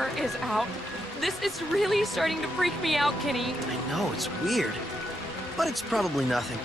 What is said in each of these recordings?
is out. This is really starting to freak me out, Kenny. I know, it's weird. But it's probably nothing.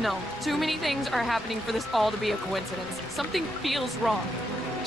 No, too many things are happening for this all to be a coincidence. Something feels wrong.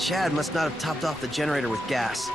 Chad must not have topped off the generator with gas.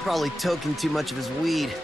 Probably toking too much of his weed.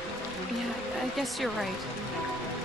Yeah, I guess you're right.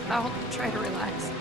I'll try to relax.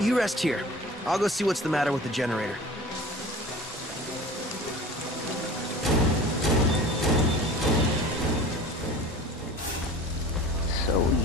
You rest here. I'll go see what's the matter with the generator.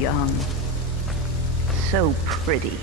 Young. So pretty.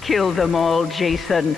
Kill them all, Jason.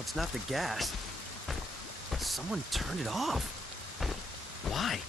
It's not the gas. Someone turned it off. Why?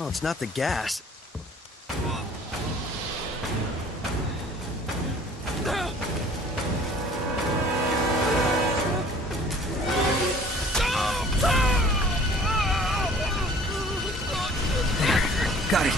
Well, it's not the gas. Got it.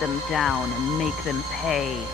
Them down and make them pay.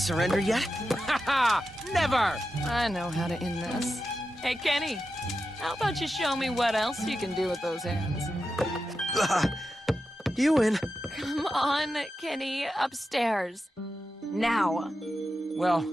Surrender yet? Haha! Never! I know how to end this. Hey, Kenny, how about you show me what else you can do with those hands? you win. Come on, Kenny, upstairs. Now. Well,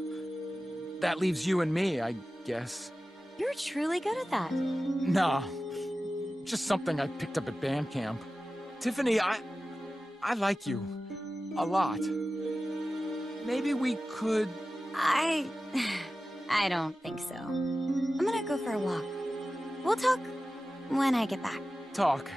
that leaves you and me, I guess. You're truly good at that. Nah. Just something I picked up at band camp. Tiffany, I. I like you. A lot. Maybe we could. I. I don't think so. I'm gonna go for a walk. We'll talk when I get back. talk.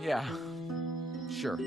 Yeah. Sure.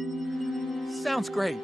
Sounds great.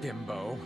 Bimbo.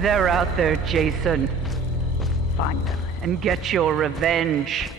They're out there, Jason. Find them and get your revenge.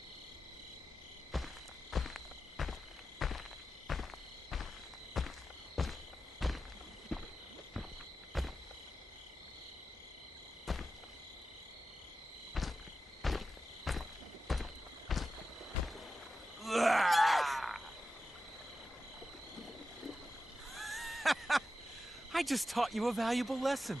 Just taught you a valuable lesson.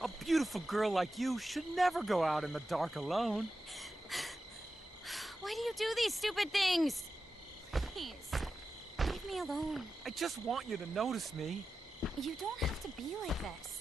A beautiful girl like you should never go out in the dark alone. Why do you do these stupid things? Please, leave me alone. I just want you to notice me. You don't have to be like this.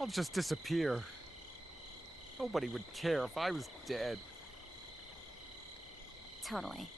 I'll just disappear. Nobody would care if I was dead. Totally.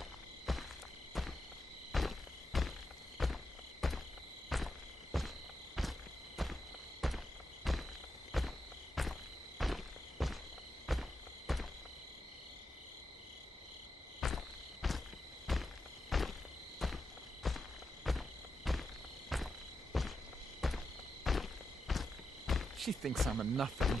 She thinks I'm a nothing.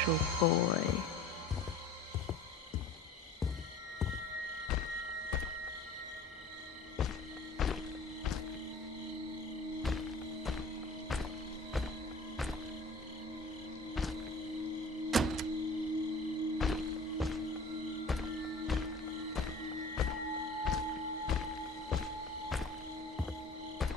Special boy.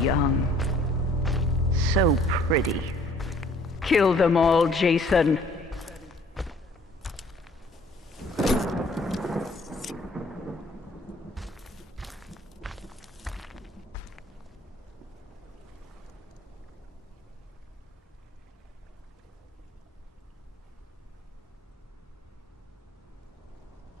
Young. So pretty. Kill them all, Jason.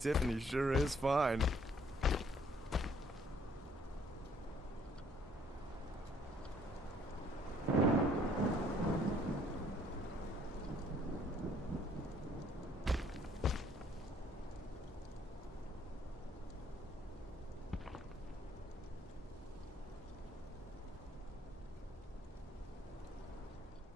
Tiffany sure is fine.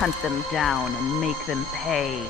Hunt them down and make them pay.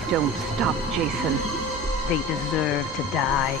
Don't stop, Jason. They deserve to die.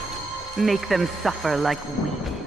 Make them suffer like we did.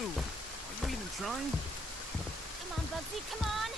Dude, are you even trying? Come on, Buggzy, come on!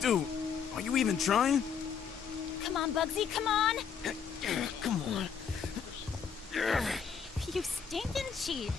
Dude, are you even trying? Come on, Buggzy, come on! Come on. You stinking cheat!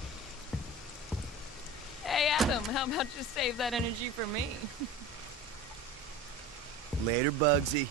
Hey, Adam, how about you save that energy for me? Later, Buggzy.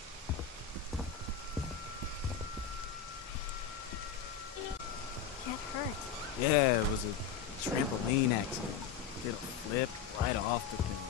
Get hurt. Yeah, it was a trampoline accident. Did a flip right off the thing.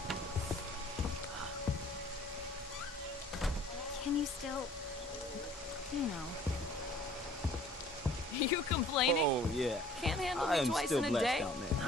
You complaining? Oh yeah. Can't handle I me twice still in a day? down there.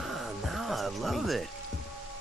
Ah, I love it.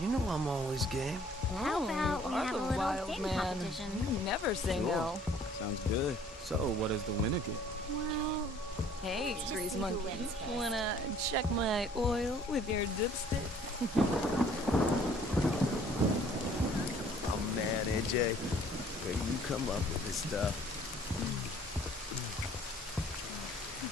You know I'm always game. How about we you are have a the little wild game man. competition? You never say Sure. no. Sounds good. So, what does the winner get? Well, Hey, Grease Monkey, wanna check my oil with your dipstick? Oh man, AJ, where do you come up with this stuff?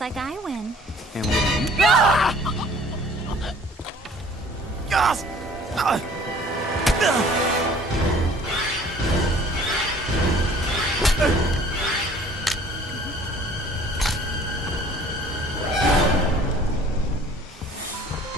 Looks like I win. And with you. Gus! Ah!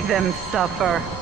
Them suffer.